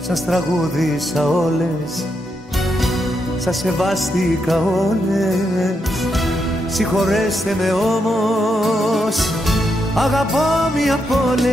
Σας τραγούδισα όλες Σας σεβάστηκα όλες. Συγχωρέστε με όμως Αγαπώ μία από όλες.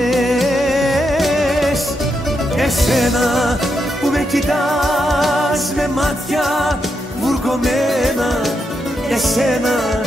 Εσένα που με κοιτάς με μάτια βουρκωμένα Εσένα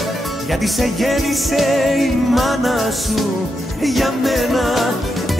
γιατί σε γέννησε η μάνα σου για μένα.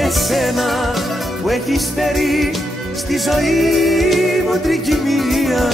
Εσένα που έχεις φέρει στη ζωή μου τρικυμία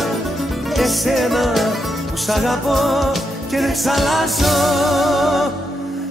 Εσένα που σ' αγαπώ και δεν σ' αλλάζω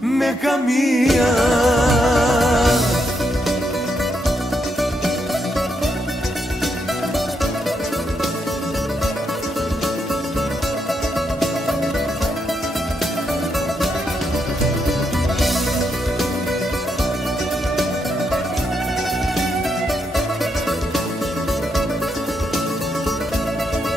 με καμία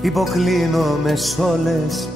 Υποκλίνω μες όλες.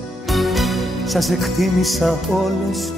Σας εκτίμησα όλες.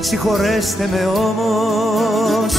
Συγχωρέστε με όμως.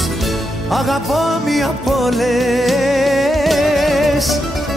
Αγαπώ μία από όλες.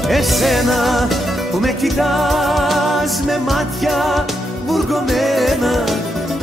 Εσένα που με κοιτάς με μάτια βουργωμένα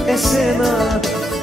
Εσένα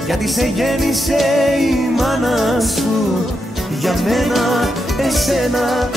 γιατί σε γέννησε η μάνα σου. Για μένα εσένα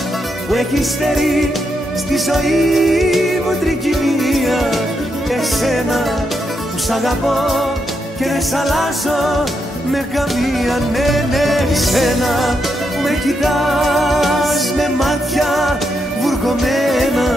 που έχεις στερεί στη ζωή μου τρικυμία. Εσένα που σ' αγαπώ και δεν σ' αλλάζω με καμία. Ναι ναι Εσένα που με κοιτάς με μάτια βουρκωμένα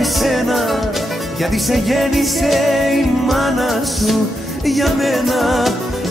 Εσένα γιατί σε γέννησε η μάνα σου για μένα.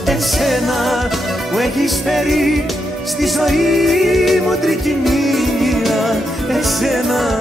Εσένα που έχεις φέρει στη ζωή μου τρικυμία. Εσένα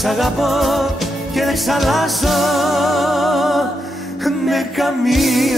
Σ' αγαπώ και δεν σ' αλλάζω. Με καμία